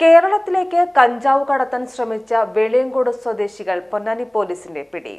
കേരളത്തിലേക്ക് കഞ്ചാവ് കടത്താൻ ശ്രമിച്ച വെളിയങ്കോട് സ്വദേശികൾ പൊന്നാനി പോലീസിന്റെ പിടി.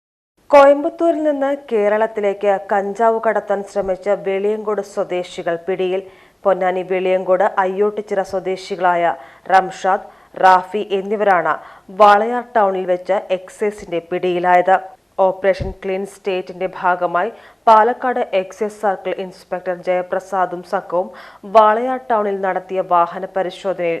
കോയമ്പത്തൂരിൽ നിന്ന് കേരളത്തിലേക്ക് കഞ്ചാവ് കടത്താൻ ശ്രമിച്ച വെളിയങ്കോട് സ്വദേശികൾ പിടിയിൽ. പൊന്നാനി വെളിയങ്കോട് അയ്യോട്ടിച്ചിറ സ്വദേശികളായ റംഷാദ് റാഫി എന്നിവരാണ് വാളയാർ ടൗണിൽ വെച്ച് എക്സൈസിന്റെ പിടിയിലായത്. ഓപ്പറേഷൻ ക്ലീൻ സ്റ്റേറ്റിന്റെ ഭാഗമായി പാലക്കാട് എക്സൈസ് സർക്കിൾ ഇൻസ്പെക്ടർ ജയപ്രസാദും സംഘവും വാളയാർ ടൗണിൽ നടത്തിയ വാഹന പരിശോധനയിൽ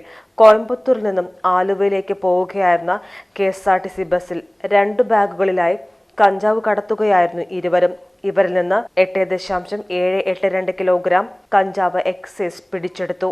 കോയമ്പത്തൂരിൽ നിന്നും ആലുവയിലേക്ക് പോവുകയായിരുന്ന K S R T C ബസ്സിൽ രണ്ട് ബാഗുകളിലായി കഞ്ചാവ് കടത്തുകയായിരുന്നു ഇരുവരും. ഇവരിൽ നിന്ന് എട്ട് ദശാംശം ഏഴ് എട്ട് രണ്ട് കിലോഗ്രാം കഞ്ചാവ് എക്സൈസ് പിടിച്ചെടുത്തു.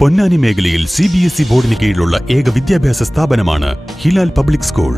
പൊന്നാനി മേഖലയിൽ സി ബി എസ് ഇ ബോർഡിന് കീഴിലുള്ള ഏക വിദ്യാഭ്യാസ സ്ഥാപനമാണ് ഹിലാൽ പബ്ലിക് സ്കൂൾ.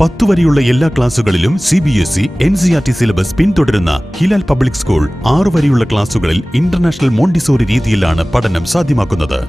പത്തു വരെയുള്ള എല്ലാ ക്ലാസുകളിലും C B S E N C R T syllabus പിന്തുടരുന്ന ഹിലാൽ പബ്ലിക് സ്കൂൾ ആറു വരെയുള്ള ക്ലാസുകളിൽ ഇന്റർനാഷണൽ മോണ്ടിസോറി രീതിയിലാണ് പഠനം സാധ്യമാക്കുന്നത്.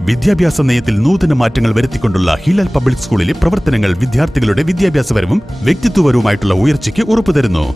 വിദ്യാഭ്യാസ നയത്തിൽ നൂതന മാറ്റങ്ങൾ വരുത്തിക്കൊണ്ടുള്ള ഹിലാൽ പബ്ലിക് സ്കൂളിലെ പ്രവർത്തനങ്ങൾ വിദ്യാർത്ഥികളുടെ വിദ്യാഭ്യാസപരവും വ്യക്തിത്വപരവുമായിട്ടുള്ള ഉയർച്ചയ്ക്ക് ഉറപ്പുതരുന്നു.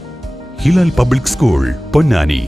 Hilal public school Ponnani.